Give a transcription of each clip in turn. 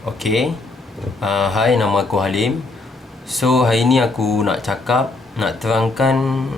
Okay uh, Hai nama aku Halim. So hari ni aku nak cakap Nak terangkan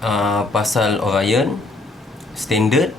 uh, Pasal Orion Standard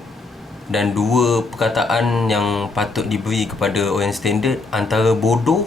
Dan dua perkataan yang patut diberi kepada Orion Standard Antara bodoh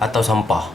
Atau sampah.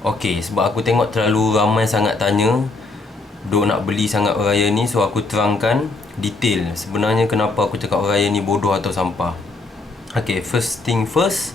Okay sebab aku tengok terlalu ramai sangat tanya Duk nak beli sangat Orion ni So aku terangkan detail Sebenarnya kenapa aku cakap Orion ni bodoh atau sampah Okay, first thing first.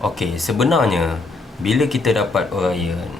Okay, sebenarnya bila kita dapat Orion.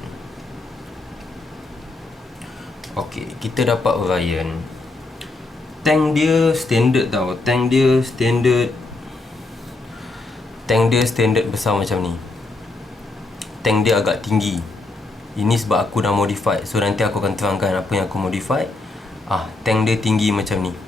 Okay, kita dapat Orion. Tank dia standard tau. Tank dia standard. Tank dia standard besar macam ni. Tank dia agak tinggi. Ini sebab aku dah modify. So nanti aku akan terangkan apa yang aku modify. Ah, tank dia tinggi macam ni.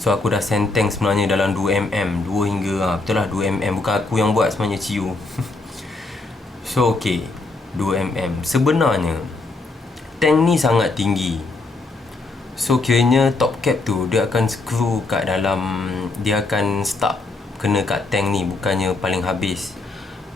So aku dah send tank sebenarnya dalam 2mm 2 hingga ha, betul lah 2mm Bukan aku yang buat sebenarnya Ciu. So okay. 2mm Sebenarnya Tank ni sangat tinggi. So kiranya top cap tu Dia akan screw kat dalam Dia akan stuck Kena kat tank ni. Bukannya paling habis.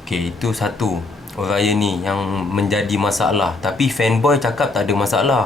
Okay itu satu. Orion ni yang menjadi masalah. Tapi fanboy cakap tak ada masalah.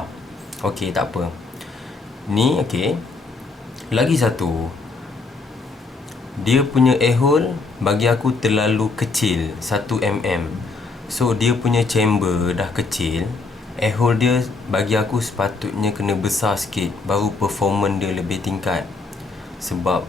Okay tak apa. Ni okay lagi satu Dia punya air hole Bagi aku terlalu kecil 1mm So dia punya chamber dah kecil Air hole dia bagi aku sepatutnya kena besar sikit Baru performance dia lebih tingkat. Sebab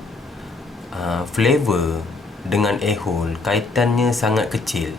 uh, Flavor dengan air hole Kaitannya sangat kecil.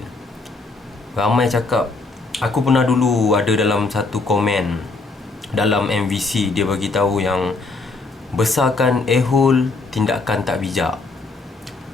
Ramai cakap Aku pernah dulu ada dalam satu komen Dalam MVC dia bagi tahu yang besarkan hole tindakan tak bijak.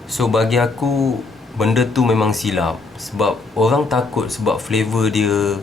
So bagi aku benda tu memang silap sebab orang takut sebab flavor dia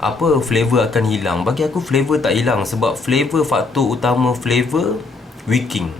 apa flavor akan hilang. Bagi aku flavor tak hilang sebab flavor faktor utama flavor wicking.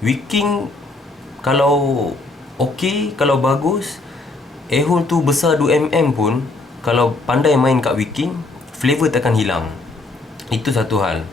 Wicking kalau okey, kalau bagus hole tu besar 2mm pun kalau pandai main kat wicking flavor takkan hilang. Itu satu hal.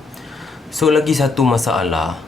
So lagi satu masalah.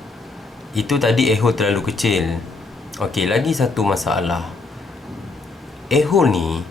Itu tadi echo terlalu kecil. Okey lagi satu masalah. Echo ni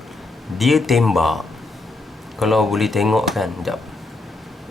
Dia tembak. Kalau boleh tengok kan Sekejap.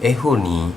Echo ni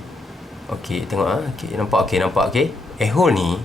Okey tengok ah. Okey nampak okey nampak okey. Echo ni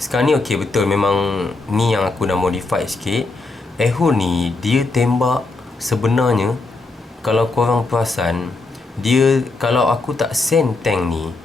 Sekarang ni okey betul memang Ni yang aku dah modify sikit. Echo ni Dia tembak Sebenarnya Kalau korang perasan Dia Kalau aku tak send tank ni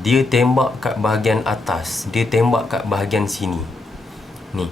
dia tembak kat bahagian atas dia tembak kat bahagian sini. Ni.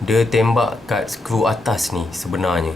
Dia tembak kat skru atas ni sebenarnya.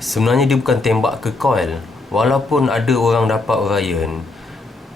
Sebenarnya dia bukan tembak ke coil. Walaupun ada orang dapat Orion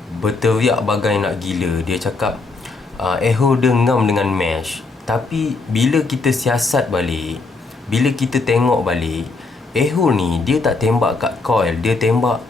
berteriak bagai nak gila dia cakap uh, echo dia ngam dengan mesh. Tapi bila kita siasat balik bila kita tengok balik echo ni dia tak tembak kat coil dia tembak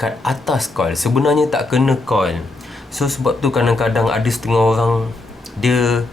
kat atas coil sebenarnya tak kena coil so sebab tu kadang-kadang ada setengah orang dia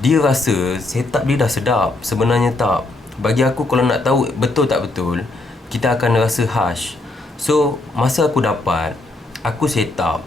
dia rasa setup dia dah sedap. Sebenarnya tak. Bagi aku kalau nak tahu betul tak betul kita akan rasa harsh. So masa aku dapat aku setup.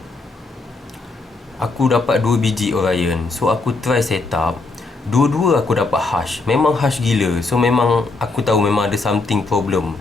Aku dapat dua biji Orion. So aku try setup. Dua-dua aku dapat harsh. Memang harsh gila. So memang aku tahu memang ada something problem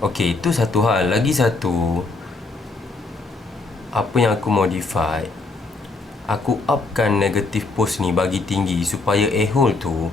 Okey, itu satu hal. Lagi satu, apa yang aku modify, aku upkan negatif post ni bagi tinggi supaya hole tu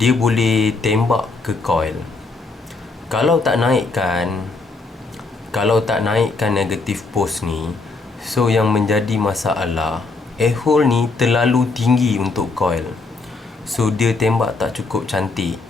dia boleh tembak ke coil. Kalau tak naikkan, kalau tak naikkan negatif post ni, so yang menjadi masalah, hole ni terlalu tinggi untuk coil. So dia tembak tak cukup cantik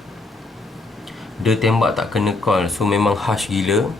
dia tembak tak kena call so memang harsh gila.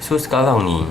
So sekarang ni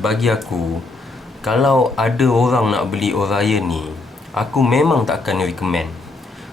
bagi aku kalau ada orang nak beli Orion ni aku memang tak akan recommend.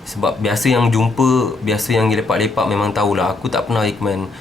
Sebab biasa yang jumpa biasa yang lepak-lepak memang tahulah. Aku tak pernah recommend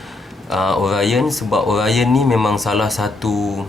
uh, Orion sebab Orion ni memang salah satu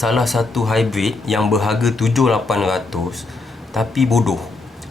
salah satu hybrid yang berharga 7800 tapi bodoh.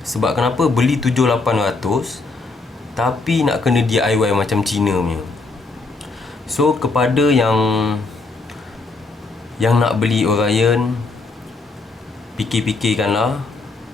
Sebab kenapa? Beli 7800 tapi nak kena DIY macam Cina punya. So kepada yang Yang nak beli Orion Fikir-fikirkanlah.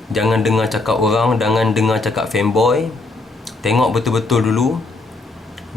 Jangan dengar cakap orang Jangan dengar cakap fanboy. Tengok betul-betul dulu.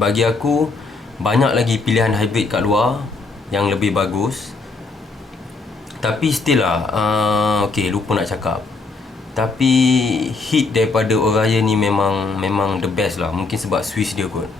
Bagi aku Banyak lagi pilihan hybrid kat luar Yang lebih bagus. Tapi still lah uh, Okay lupa nak cakap Tapi Hit daripada Orion ni memang Memang the best lah. Mungkin sebab Swiss dia kot.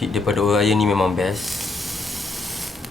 Hit daripada Orion ni memang best.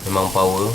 Memang power.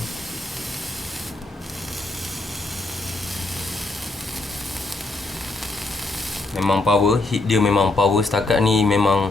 Memang power. Hit dia memang power. Setakat ni memang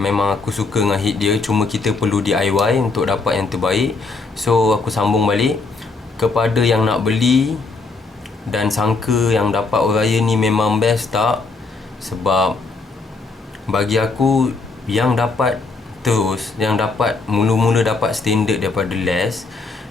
Memang aku suka dengan hit dia. Cuma kita perlu DIY Untuk dapat yang terbaik. So aku sambung balik. Kepada yang nak beli Dan sangka yang dapat Orion ni memang best tak? Sebab Bagi aku Yang dapat Terus Yang dapat Mula-mula dapat standard daripada less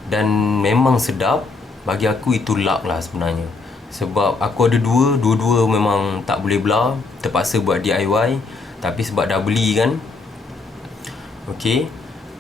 Dan memang sedap Bagi aku itu luck lah sebenarnya. Sebab aku ada dua, dua-dua memang tak boleh belah Terpaksa buat DIY Tapi sebab dah beli kan? Okay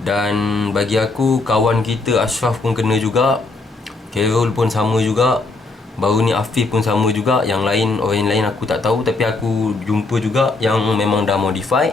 Dan bagi aku kawan kita Ashraf pun kena juga Carol pun sama juga Baru ni Afif pun sama juga. Yang lain, orang lain aku tak tahu. Tapi aku jumpa juga yang memang dah modify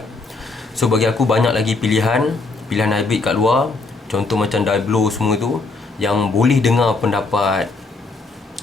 So bagi aku banyak lagi pilihan. Pilihan hybrid kat luar. Contoh macam Diblo semua tu. Yang boleh dengar pendapat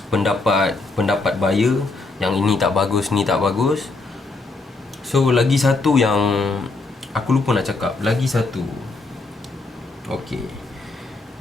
pendapat pendapat buyer. Yang ini tak bagus ni tak bagus. So lagi satu yang aku lupa nak cakap. Lagi satu. Okey.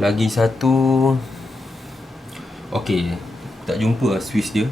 Lagi satu. Okey tak jumpa lah swiss dia.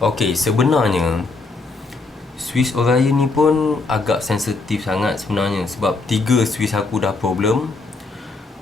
Okey sebenarnya Swiss Orion ni pun agak sensitif sangat sebenarnya sebab tiga Swiss aku dah problem.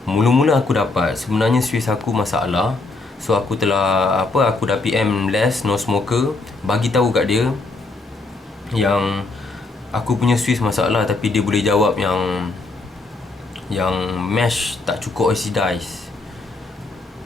Mula-mula aku dapat Sebenarnya Swiss aku masalah. So aku telah Apa Aku dah PM less No smoker Bagi tahu kat dia Yang Aku punya Swiss masalah Tapi dia boleh jawab yang Yang Mesh tak cukup oxidize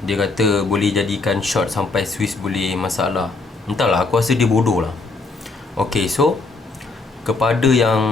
Dia kata Boleh jadikan shot Sampai Swiss boleh masalah. Entahlah Aku rasa dia bodoh lah. Okay so Kepada yang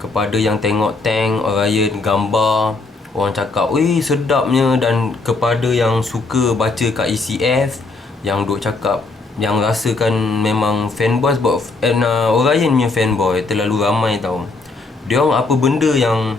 Kepada yang tengok tank Orion gambar Orang cakap, weh sedapnya. Dan kepada yang suka baca kat ECF Yang duk cakap, yang rasakan memang fanboy sebab eh, uh, Orion punya fanboy terlalu ramai tau. Dia orang apa benda yang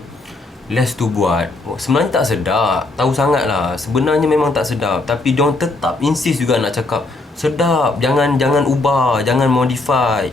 Les tu buat. Oh, Sebenarnya tak sedap. Tahu sangat lah Sebenarnya memang tak sedap. Tapi dia orang tetap insist juga nak cakap Sedap. Jangan jangan ubah Jangan modify.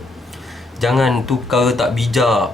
Jangan tu perkara tak bijak.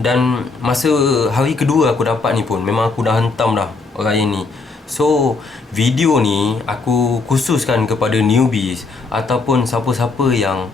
Dan masa hari kedua aku dapat ni pun Memang aku dah hentam dah Orion ni. So video ni aku khususkan kepada newbies Ataupun siapa-siapa yang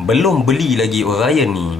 Belum beli lagi Orion ni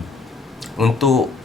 Untuk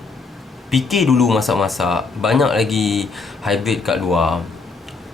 Fikir dulu masak-masak. Banyak lagi hybrid kat luar.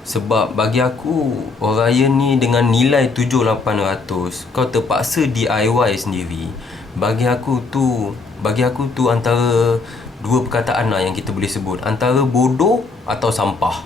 Sebab bagi aku Orion ni dengan nilai 7800 Kau terpaksa DIY sendiri. Bagi aku tu Bagi aku tu antara dua perkataan lah yang kita boleh sebut. Antara bodoh atau sampah.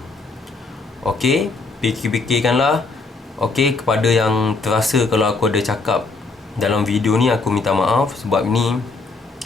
Okey? Fikir-fikirkanlah. Okey kepada yang terasa kalau aku ada cakap dalam video ni aku minta maaf. Sebab ni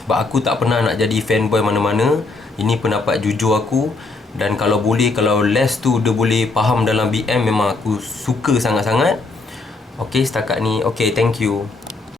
sebab aku tak pernah nak jadi fanboy mana-mana. Ini pendapat jujur aku. Dan kalau boleh kalau Les tu dia boleh faham dalam BM memang aku suka sangat-sangat. Okey setakat ni. Okey thank you